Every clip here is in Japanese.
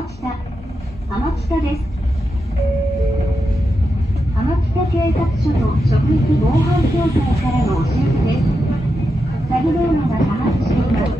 浜北北です。浜北警察署と職域防犯協会からのお知らせです。詐欺電話が多発しています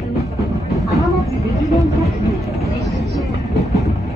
浜松ビジネ電作戦実施中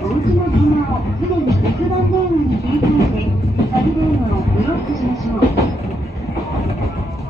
おうちの電話をすでに留守番電話に切り替えて詐欺電話をブロックしましょう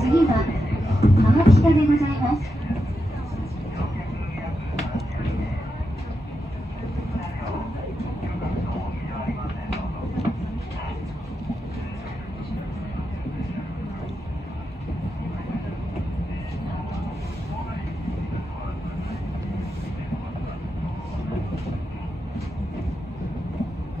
次は浜北でございます。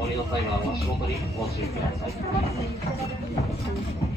終わりの際は足元にご注意ください。